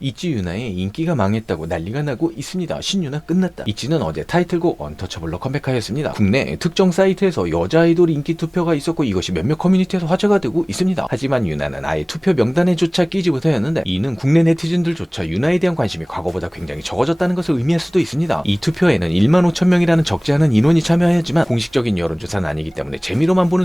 이지 유나의 인기가 망했다고 난리가 나고 있습니다. 신유나 끝났다. 이지는 어제 타이틀곡 언터처블로 컴백하였습니다. 국내 특정 사이트에서 여자 아이돌 인기 투표가 있었고 이것이 몇몇 커뮤니티에서 화제가 되고 있습니다. 하지만 유나는 아예 투표 명단에조차 끼지 못하였는데 이는 국내 네티즌들조차 유나에 대한 관심이 과거보다 굉장히 적어졌다는 것을 의미할 수도 있습니다. 이 투표에는 1만 5천 명이라는 적지 않은 인원이 참여하였지만 공식적인 여론조사는 아니기 때문에 재미로만 보는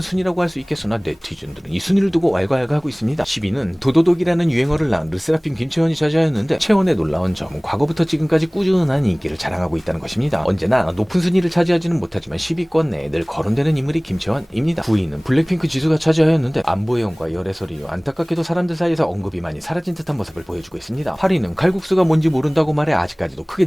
순위라고 할 수 있겠으나 네티즌들은 이 순위를 두고 왈가왈가하고 있습니다. 10위는 도도독이라는 유행어를 낳은 르세라핌 김채원이 차지하였 는데 채원의 놀라운 점은 과거부터 지금까지 꾸준한 인기를 자랑하고 있다는 것입니다. 언제나 높은 순위를 차지하지는 못하지만 10위권 내에 늘 거론되는 인물이 김채원입니다. 9위는 블랙핑크 지수가 차지하였는데 안보의 영과 열애 소리요 안타깝게도 사람들 사이에서 언급이 많이 사라진 듯한 모습을 보여주고 있습니다. 8위는 칼국수가 뭔지 모른다고 말해 아직까지도 크게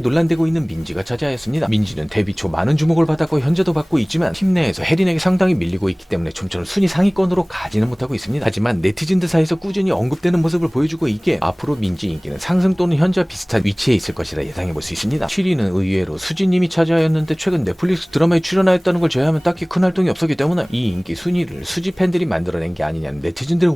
논란되고 있는 민지가 차지하였습니다. 민지는 데뷔 초 많은 주목을 받았고 현재도 받고 있지만 팀 내에서 혜린에게 상당히 밀리고 있기 때문에 좀처럼 순위 상위권으로 가지는 못하고 있습니다. 하지만 네티즌들 사이에서 꾸준히 언급되는 모습을 보여주고 있기에 앞으로 민지 인기는 상승 또는 현재와 비슷한 위치에 있을 것이라 예상해 볼 수 있습니다. 7위는 의외로 수지님이 차지하였는데 최근 넷플릭스 드라마에 출연하였다는 걸 제외하면 딱히 큰 활동이 없었기 때문에 이 인기 순위를 수지 팬들이 만들어낸 게 아니냐는 네티즌들의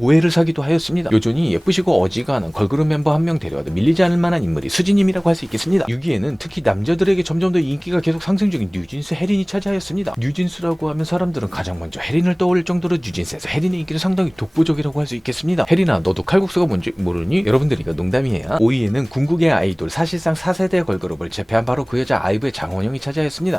오해를 사기도 하였습니다. 여전히 예쁘시고 어지간한 걸그룹 멤버 한 명 데려와도 밀리지 않을 만한 인물이 수지님이라고 할 수 있겠습니다. 6위에는 특히 남자들에게 점점 더 인기가 계속 상승 중인 뉴진스 혜린이 차지하였습니다. 뉴진스라고 하면 사람들은 가장 먼저 혜린을 떠올릴 정도로 뉴진스에서 혜린의 인기는 상당히 독보적이라고 할 수 있겠습니다. 혜린아 너도 칼국수가 뭔지 모르니? 여러분들이 이거 농담이에요. 5위에는 궁극의 아이돌 사실상 4세대 걸그룹을 제패한 바로 그 여자 아이브의 장원영이 차지하였습니다.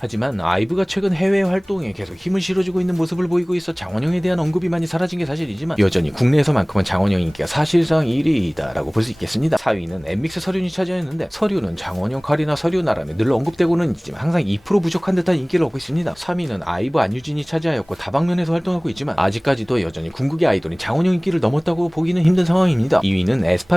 하지만 아이브가 최근 해외 활동에 계속 힘을 실어주고 있는 모습을 보이고 있어 장원영에 대한 언급이 많이 사라진 게 사실이지만 여전히 국내에서만큼은 장원영 인기가 사실상 1위이다라고 볼 수 있겠습니다. 4위는 엠믹스 서륜이 차지하였는데 서륜은 장원영 카리나 서륜아람에 늘 언급되고는 있지만 항상 2% 부족한 듯한 인기를 얻고 있습니다. 3위는 아이브 안유진이 차지하였고 다방면에서 활동하고 있지만 아직까지도 여전히 궁극의 아이돌인 장원영 인기를 넘었다고 보기는 힘든 상황입니다. 2위는 에스파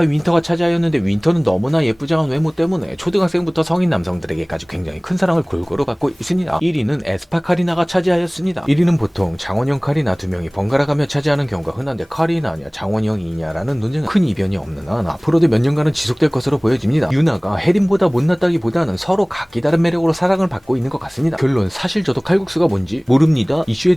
윈터가 차지하였는데 윈 터는 너무나 예쁘장한 외모 때문에 초등학생부터 성인 남성들에게까지 굉장히 큰 사랑을 골고루 받고 있습니다. 1위는 에스파 카리나가 차지하였습니다. 1위는 보통 장원영 카리나 두 명이 번갈아가며 차지하는 경우가 흔한데 카리나냐 장원영이냐라는 논쟁은 큰 이변이 없는 한 앞으로도 몇 년간은 지속될 것으로 보여집니다. 유나가 혜린보다 못났다기보다는 서로 각기 다른 매력으로 사랑을 받고 있는 것 같습니다. 결론 사실 저도 칼국수가 뭔지 모릅니다. 이슈에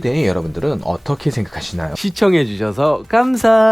대해 여러분들은 어떻게 생각하시나요? 시청해주셔서 감사.